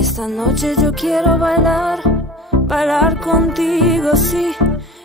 Esta noche yo quiero bailar, bailar contigo, sí.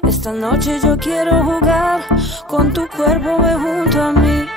Esta noche yo quiero jugar con tu cuerpo ve junto a mí.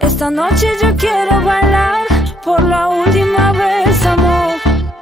Esta noche yo quiero bailar por la última vez, amor.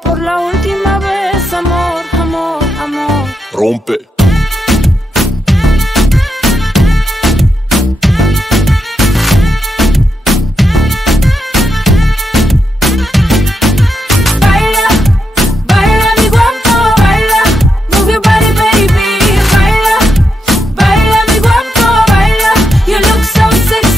Por la última vez, amor, amor, amor. Rompe.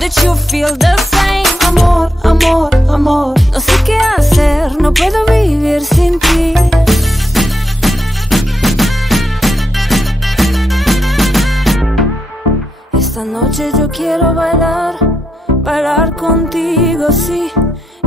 That you feel the same. Amor, amor, amor, no sé qué hacer, no puedo vivir sin ti. Esta noche yo quiero bailar, bailar contigo, sí.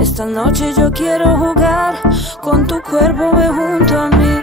Esta noche yo quiero jugar con tu cuerpo ve junto a mí.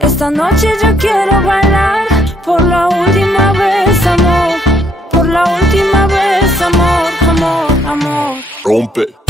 Esta noche yo quiero bailar por la última vez, it.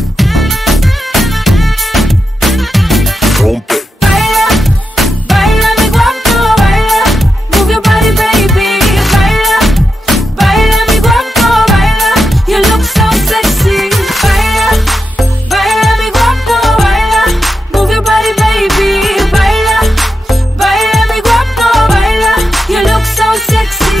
next